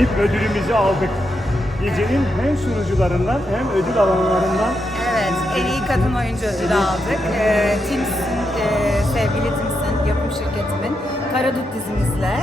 İlk ödülümüzü aldık. Gecenin hem sunucularından hem ödül alanlarından Evet, en iyi kadın oyuncu ödülü aldık. Ee, Tims'in, e, sevgili Tims'in yapım şirketimin Karadut dizimizle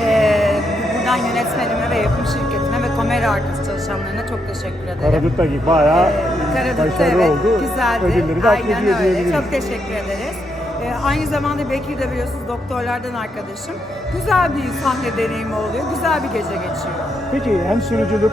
ee, buradan yönetmenime ve yapım şirketime ve kamera arkası çalışanlarına çok teşekkür ederim. Karadut'ta gibi bayağı Ee, Karadut'ta başarılı evet, oldu. güzeldi. Ödülleri de Aynen öyle. Çok teşekkür ederiz. Ee, aynı zamanda Bekir de biliyorsunuz doktorlardan arkadaşım. Güzel bir sahne deneyimi oluyor. Güzel bir gece geçiyor. Peki hem sunuculuk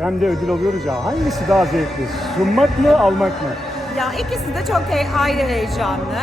hem de ödül alıyoruz ya. Hangisi daha zevkli? Sunmak mı, almak mı? Ya ikisi de çok he- ayrı heyecanlı.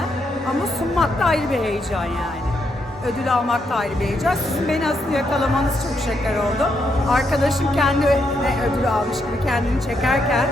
Ama sunmak da ayrı bir heyecan yani. Ödül almak da ayrı bir heyecan. Sizin beni aslında yakalamanız çok şeker oldu. Arkadaşım kendi ödül almış gibi kendini çekerken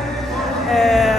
eee,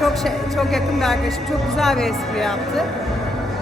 çok şey, çok yakın bir arkadaşım çok güzel bir espri yaptı.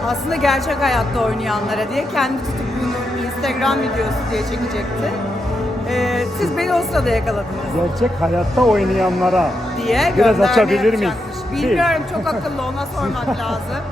Aslında gerçek hayatta oynayanlara diye kendi tutup bunu Instagram videosu diye çekecekti. Eee, siz beni o sırada yakaladınız Gerçek hayatta oynayanlara. diye Biraz gönderme açabilir miyiz? yapacakmış. Bilmiyorum çok akıllı ona sormak lazım.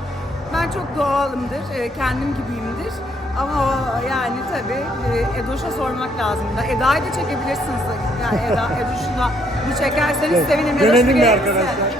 Ben çok doğalımdır, e, kendim gibiyimdir. Ama o yani tabii e, Edoş'a sormak lazım da. Eda'yı da çekebilirsiniz. Yani Eda, Edoş'u da bir çekerseniz sevinirim. Edoş dönelim mi arkadaşlar?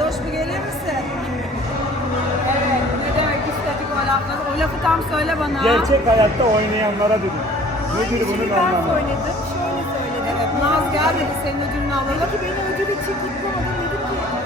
Edoş bir gelir misin? Evet, ne demek istedik o lafları? O lafı tam söyle bana. Gerçek hayatta oynayanlara dedim. Nedir bunun ben anlamı? söyledim. Şöyle söyledim. Evet, Naz gel dedi senin ödülünü alalım. Peki beni ödül için. Dedim ki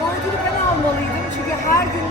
o ödülü ben almalıydım. Çünkü her gün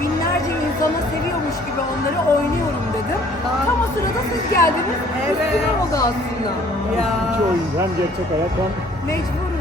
binlerce insana seviyormuş gibi onları oynuyorum dedim. Tam o sırada siz geldiniz. Evet. Üstüne oldu aslında. Ya. İki oyuncu hem gerçek hayat hem Mecburuz.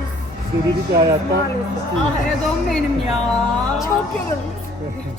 Serilik hayattan. Maalesef. Ah Edom benim ya. Çok yorulmuş.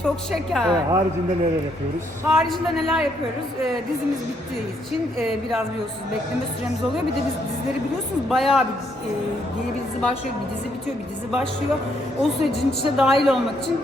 Çok şeker. Evet, haricinde neler yapıyoruz? Haricinde neler yapıyoruz? Ee, dizimiz bittiği için e, biraz biliyorsunuz bekleme süremiz oluyor. Bir de biz dizileri biliyorsunuz bayağı bir e, yeni bir dizi başlıyor, bir dizi bitiyor, bir dizi başlıyor. O sürecin içine dahil olmak için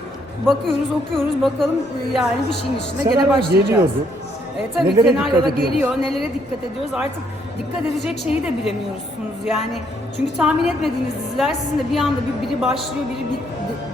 bakıyoruz, okuyoruz, bakalım e, yani bir şeyin içine Senaryo gene başlayacağız. geliyordu. E, tabii Nelere ediyoruz? geliyor, nelere dikkat ediyoruz. Artık dikkat edecek şeyi de bilemiyorsunuz yani. Çünkü tahmin etmediğiniz diziler sizin de bir anda bir biri başlıyor, biri bit-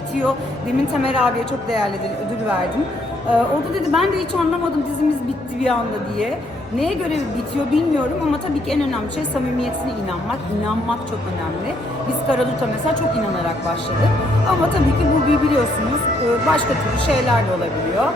bitiyor. Demin Tamer abiye çok değerli ödül verdim. Ee, o da dedi ben de hiç anlamadım dizimiz bitti bir anda diye. Neye göre bitiyor bilmiyorum ama tabii ki en önemli şey samimiyetine inanmak. İnanmak çok önemli. Biz Karadut'a mesela çok inanarak başladık. Ama tabii ki bu bir biliyorsunuz e, başka türlü şeyler de olabiliyor.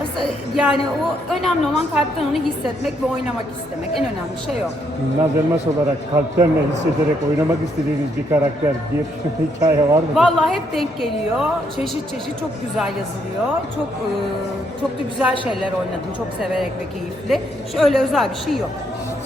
Mesela Yani o önemli olan kalpten onu hissetmek ve oynamak istemek. En önemli şey o. Naz Elmas olarak kalpten ve hissederek oynamak istediğiniz bir karakter, bir hikaye var mı? Vallahi hep denk geliyor. Çeşit çeşit çok güzel yazılıyor. Çok e, çok da güzel şeyler oynadım. Çok severek ve keyifli. Şöyle özel bir şey yok.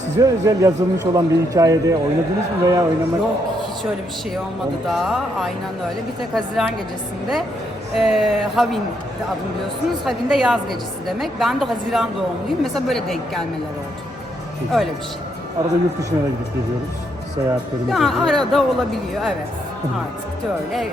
Size özel yazılmış olan bir hikayede oynadınız mı veya oynamak? Yok hiç öyle bir şey olmadı daha. Aynen öyle. Bir tek Haziran gecesinde e, Havin de adını biliyorsunuz. Havin de yaz gecesi demek. Ben de Haziran doğumluyum. Mesela böyle denk gelmeler oldu. Öyle bir şey. Arada yurt dışına da gidip geliyoruz. Seyahatlerimiz Ya oluyor. arada olabiliyor evet. Artık da öyle e,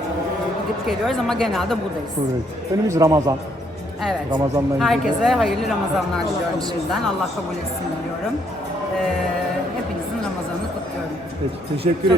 gidip geliyoruz ama genelde buradayız. Evet. Önümüz Ramazan. Evet. Ramazanla ilgili. Herkese hayırlı Ramazanlar diliyorum şimdiden. Allah kabul etsin diliyorum. Ee, hepinizin Ramazanını kutluyorum. Peki, teşekkür Çok